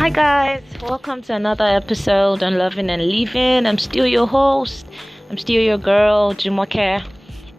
Hi, guys, welcome to another episode on Loving and Leaving. I'm still your host, I'm still your girl, Jumoke,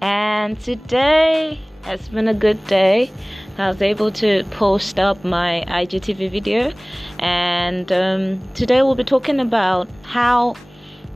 and today has been a good day. I was able to post up my IGTV video, and um, today we'll be talking about how,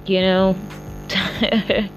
you know,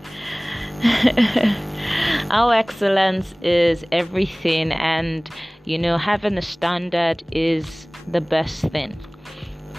how excellence is everything, and you know, having a standard is the best thing.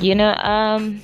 You know, um,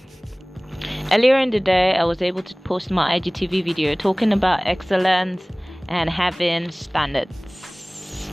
earlier in the day, I was able to post my IGTV video talking about excellence and having standards.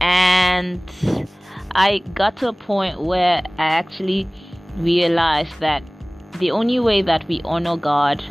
And I got to a point where I actually realized that the only way that we honor God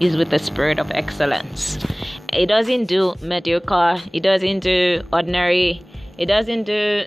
is with the spirit of excellence. It doesn't do mediocre, it doesn't do ordinary, it doesn't do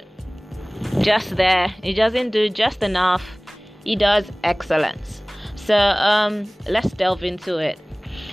just there, it doesn't do just enough he does excellence. So um, let's delve into it.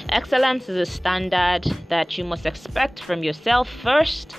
Excellence is a standard that you must expect from yourself first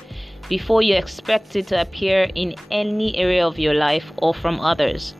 before you expect it to appear in any area of your life or from others.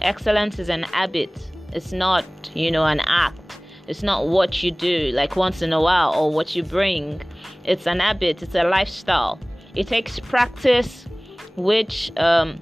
Excellence is an habit, it's not, you know, an act. It's not what you do like once in a while or what you bring. It's an habit, it's a lifestyle. It takes practice, which um,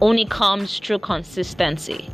only comes through consistency.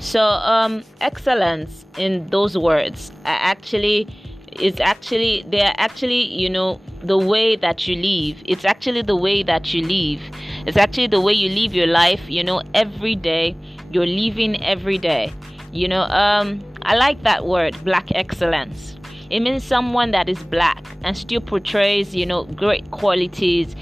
So, um, excellence in those words actually is actually they're actually you know the way that you live. It's actually the way that you live. It's actually the way you live your life. You know, every day you're living every day. You know, um, I like that word, black excellence it means someone that is black and still portrays, you know, great qualities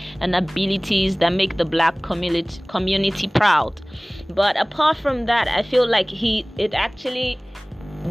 and abilities that make the black community community proud. But apart from that, I feel like he it actually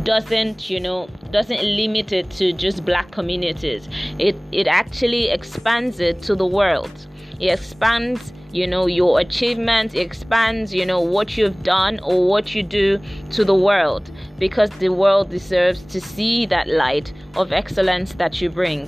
doesn't you know doesn't limit it to just black communities it it actually expands it to the world it expands you know your achievements expands you know what you've done or what you do to the world because the world deserves to see that light of excellence that you bring.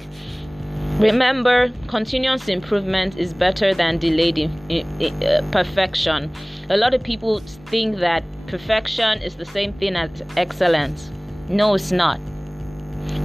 Remember continuous improvement is better than delayed in, in, in, uh, perfection. A lot of people think that perfection is the same thing as excellence. No it's not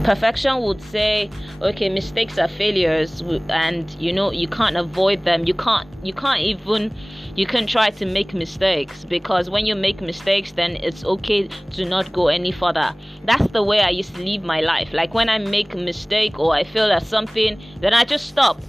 perfection would say okay mistakes are failures and you know you can't avoid them. You can't you can't even you can try to make mistakes because when you make mistakes then it's okay to not go any further. That's the way i used to live my life. Like when i make a mistake or i feel at something then i just stop.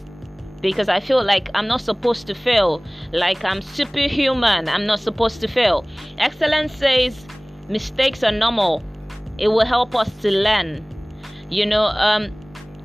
Because i feel like i'm not supposed to fail. Like i'm superhuman. I'm not supposed to fail. Excellence says mistakes are normal. It will help us to learn you know um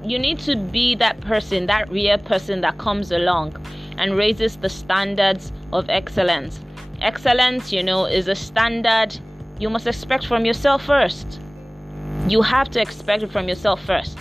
you need to be that person that real person that comes along and raises the standards of excellence. Excellence you know is a standard you must expect from yourself first. You have to expect it from yourself first.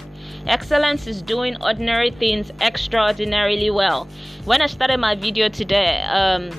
Excellence is doing ordinary things extraordinarily well. When i started my video today um,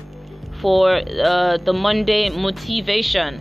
for uh, the monday motivation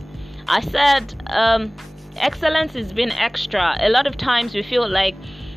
i said um, excellence is being extra. A lot of times we feel like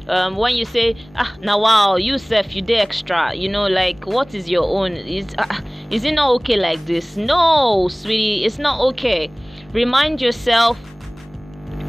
um, when you say, ah, now wow, Yusuf, you did extra, you know, like what is your own? Is uh, is it not okay like this? No, sweetie, it's not okay. Remind yourself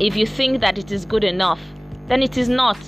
if you think that it is good enough, then it is not.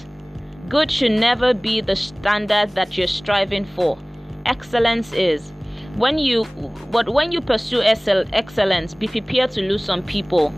Good should never be the standard that you're striving for. Excellence is. When you, but when you pursue excellence, be prepared to lose some people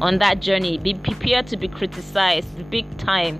on that journey. Be prepared to be criticized big time.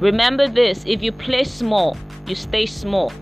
Remember this if you play small, you stay small.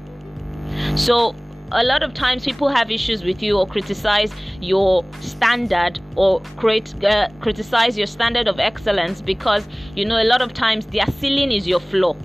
So, a lot of times people have issues with you or criticize your standard or create, uh, criticize your standard of excellence because you know a lot of times their ceiling is your floor.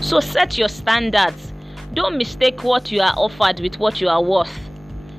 So, set your standards. Don't mistake what you are offered with what you are worth.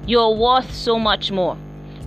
You're worth so much more.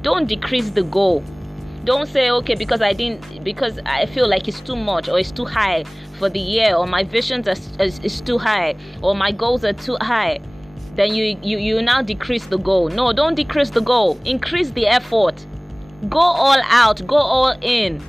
Don't decrease the goal don't say okay because i didn't because i feel like it's too much or it's too high for the year or my visions are is, is too high or my goals are too high then you, you you now decrease the goal. No don't decrease the goal. Increase the effort. Go all out. Go all in.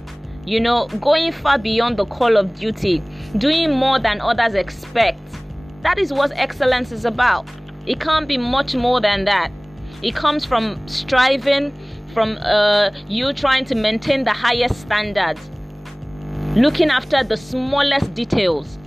You know going far beyond the call of duty. Doing more than others expect. That is what excellence is about. It can't be much more than that. It comes from striving from uh, you trying to maintain the highest standards, looking after the smallest details.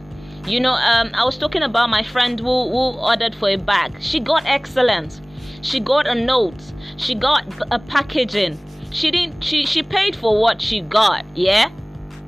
You know, um, I was talking about my friend who, who ordered for a bag. She got excellence. She got a note. She got a packaging. She didn't. She she paid for what she got. Yeah,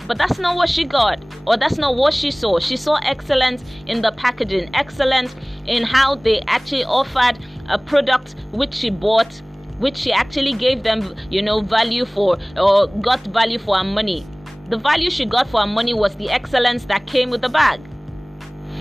but that's not what she got, or that's not what she saw. She saw excellence in the packaging, excellence in how they actually offered a product which she bought, which she actually gave them, you know, value for or got value for her money. The value she got for her money was the excellence that came with the bag.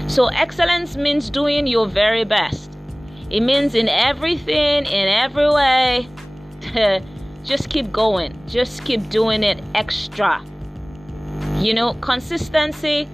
So, excellence means doing your very best. It means in everything, in every way, just keep going. Just keep doing it extra. You know, consistency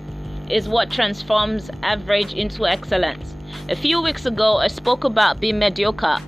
is what transforms average into excellence. A few weeks ago, I spoke about being mediocre.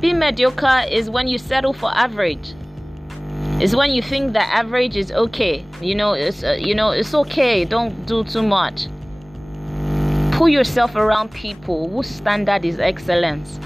Being mediocre is when you settle for average. It's when you think that average is okay. You know, it's uh, you know, it's okay. Don't do too much put yourself around people whose standard is excellence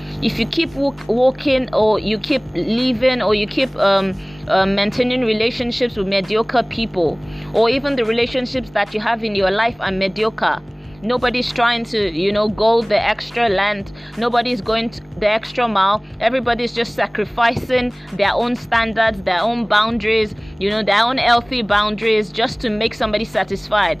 if you keep walk, walking or you keep living or you keep um, uh, maintaining relationships with mediocre people or even the relationships that you have in your life are mediocre nobody's trying to you know go the extra length nobody's going the extra mile. Everybody's just sacrificing their own standards their own boundaries you know their own healthy boundaries just to make somebody satisfied.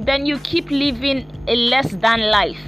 Then you keep living a less than life.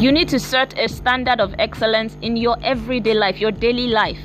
You need to set a standard of excellence in your everyday life your daily life.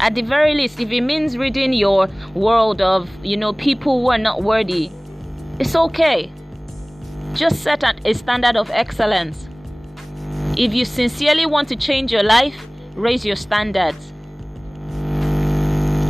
At the very least if it means reading your world of you know people who are not worthy it's okay. Just set a standard of excellence. If you sincerely want to change your life, raise your standards.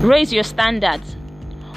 Raise your standards.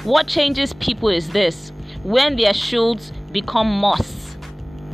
What changes people is this when their shoulds become moss.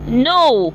No!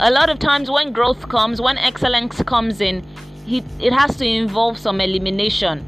A lot of times, when growth comes, when excellence comes in, it has to involve some elimination.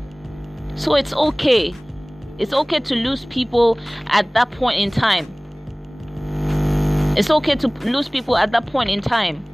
So it's okay. It's okay to lose people at that point in time. It's okay to lose people at that point in time.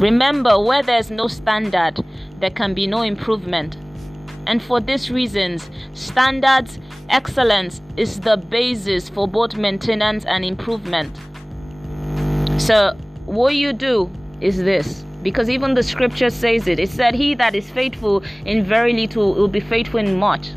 Remember, where there's no standard, there can be no improvement. And for these reasons, standards, excellence is the basis for both maintenance and improvement. So, what you do is this because even the scripture says it. It said, He that is faithful in very little will be faithful in much.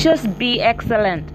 Just be excellent.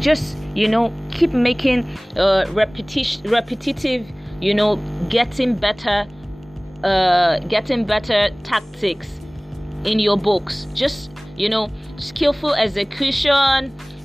Just, you know, keep making uh, repetition, repetitive, you know, getting better, uh, getting better tactics in your books. Just, you know, skillful execution,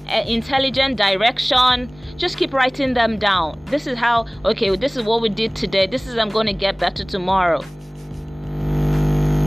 uh, intelligent direction. Just keep writing them down. This is how, okay, this is what we did today. This is I'm going to get better tomorrow.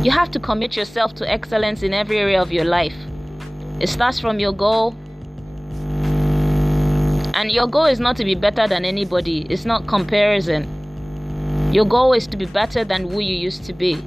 You have to commit yourself to excellence in every area of your life. It starts from your goal. And your goal is not to be better than anybody, it's not comparison. Your goal is to be better than who you used to be.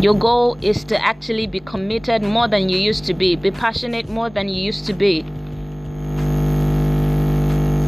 Your goal is to actually be committed more than you used to be, be passionate more than you used to be.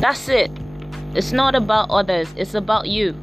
That's it. It's not about others, it's about you.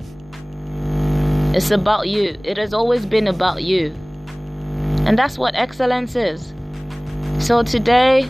It's about you. It has always been about you. And that's what excellence is. So today,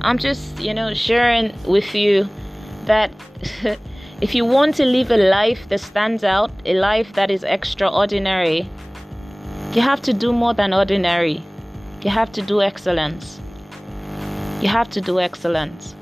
I'm just, you know, sharing with you that if you want to live a life that stands out, a life that is extraordinary, you have to do more than ordinary. You have to do excellence. You have to do excellence.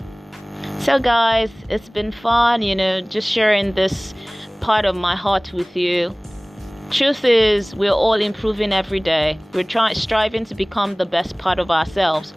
So, guys, it's been fun, you know, just sharing this part of my heart with you. Truth is, we're all improving every day. We're trying, striving to become the best part of ourselves,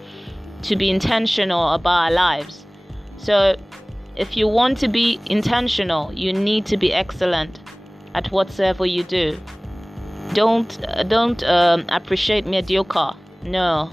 to be intentional about our lives. So, if you want to be intentional, you need to be excellent at whatsoever you do. Don't don't um, appreciate mediocre. No.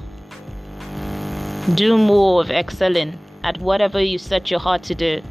Do more of excelling at whatever you set your heart to do.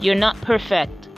You're not perfect,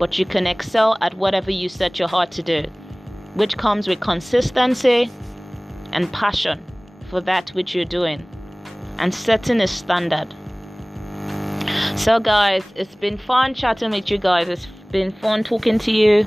but you can excel at whatever you set your heart to do which comes with consistency and passion for that which you're doing and setting a standard. So, guys, it's been fun chatting with you guys. It's been fun talking to you.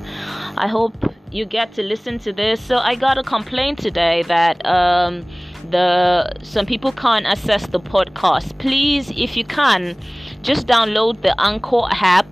I hope you get to listen to this. So I got a complaint today that um, the some people can't access the podcast. Please, if you can, just download the Anchor app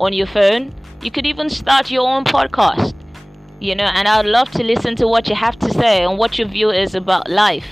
on your phone. You could even start your own podcast. You know, and I'd love to listen to what you have to say and what your view is about life.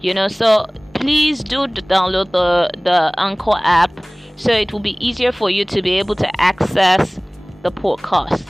You know, so please do download the the Anchor app so it will be easier for you to be able to access the podcast.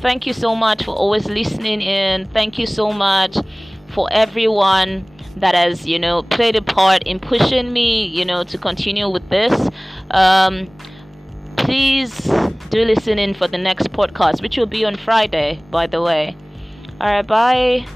Thank you so much for always listening in. Thank you so much for everyone that has, you know, played a part in pushing me, you know, to continue with this. Um, please do listen in for the next podcast, which will be on Friday, by the way. All right, bye.